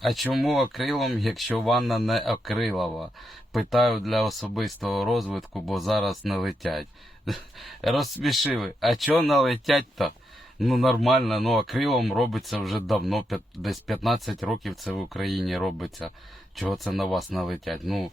А чому акрилом, якщо ванна не акрилова? Питаю для особистого розвитку, бо зараз не летять. Розсмішили. А чого не летять-то? Ну нормально, ну акрилом робиться вже давно, десь 15 років це в Україні робиться. Чого це на вас не летять? Ну,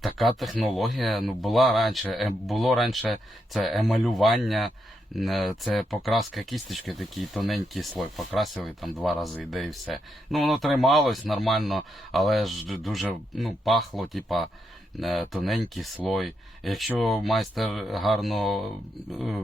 така технологія, ну була раніше, е, було раніше це емалювання, е, це покраска кісточки, такий тоненький слой. Покрасили там два рази, де і все. Ну воно трималось нормально, але ж дуже ну, пахло, типа. е, Тоненький слой. Якщо майстер гарно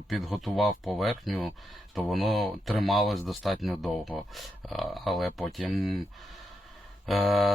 підготував поверхню, то воно трималось достатньо довго. Але потім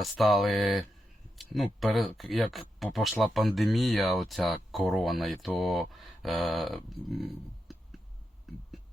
стали ну, як пішла пандемія, оця корона, і то е,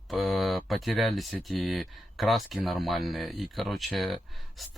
п- потерялись ці краски нормальні, і, коротше,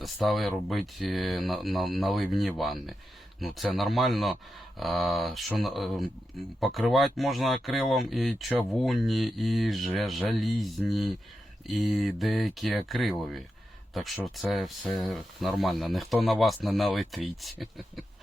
стали робити на, наливні ванни. Ну, це нормально. А, що е, покривати можна акрилом і чавунні, і жалізні, і деякі акрилові. Так що це все нормально. Ніхто на вас не налетить.